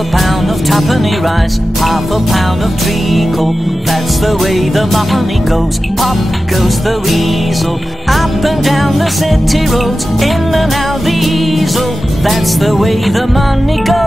a pound of tuppenny rice, half a pound of treacle. That's the way the money goes. Pop goes the weasel, up and down the city roads, in and out the Eagle. That's the way the money goes.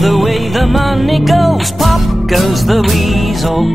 The way the money goes. Pop goes the weasel.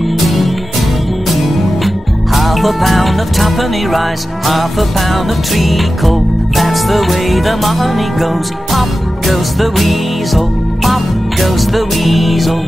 Half a pound of tuppenny rice, half a pound of treacle. That's the way the money goes. Pop goes the weasel. Pop goes the weasel.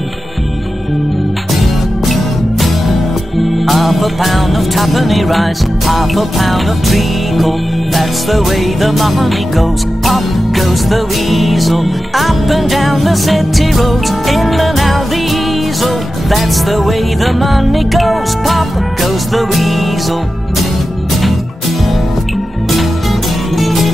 Half a pound of tuppenny rice, half a pound of treacle. That's the way the money goes. Pop goes the weasel. Up and down the city roads, in and out the Eagle. That's the way the money goes. Pop goes the weasel.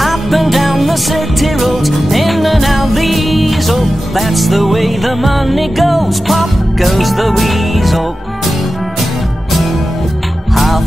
Up and down the city roads, in and out the Eagle. That's the way the money goes. Pop goes the weasel.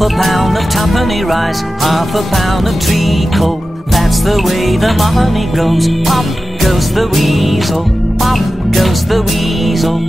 Half a pound of tuppenny rice, half a pound of treacle. That's the way the money goes. Pop goes the weasel. Pop goes the weasel.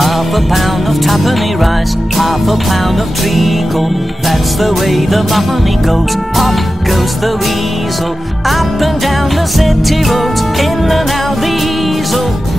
Half a pound of tuppenny rice, half a pound of treacle. That's the way the money goes. Pop goes the weasel. Up and down the city roads, in and out the.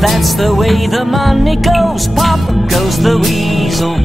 That's the way the money goes. Pop goes the weasel.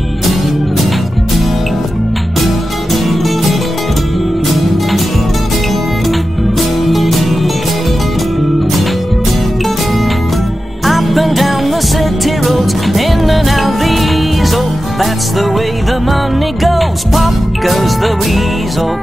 Up and down the city roads, in and out the Eagle. That's the way the money goes. Pop goes the weasel.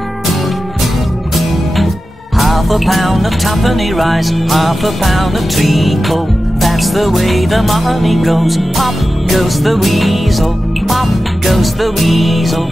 Half a pound of tuppenny rice, half a pound of treacle. That's the way the money goes. Pop goes the weasel. Pop goes the weasel.